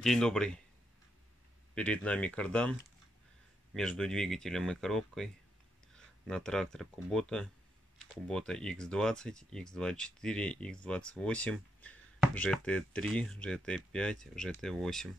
День добрый. Перед нами кардан между двигателем и коробкой на трактор Кубота. Кубота X20, X24, X28, GT3, GT5, GT8.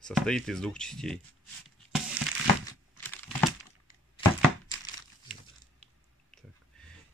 Состоит из двух частей.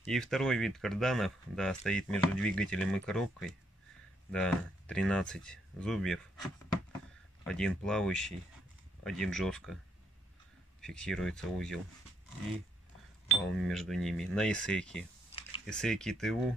И второй вид карданов, да, стоит между двигателем и коробкой. Да, 13 зубьев. Один плавающий, один жестко. Фиксируется узел. И пал между ними. На исеки. Исеки ТУ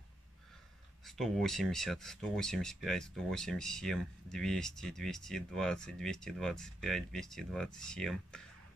180, 185, 187, 200, 220, 225, 227,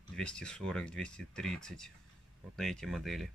240, 230. Вот на эти модели.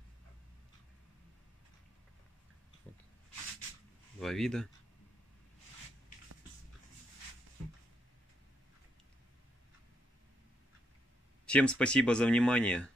Два вида. Всем спасибо за внимание.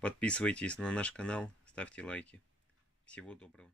Подписывайтесь на наш канал, ставьте лайки. Всего доброго.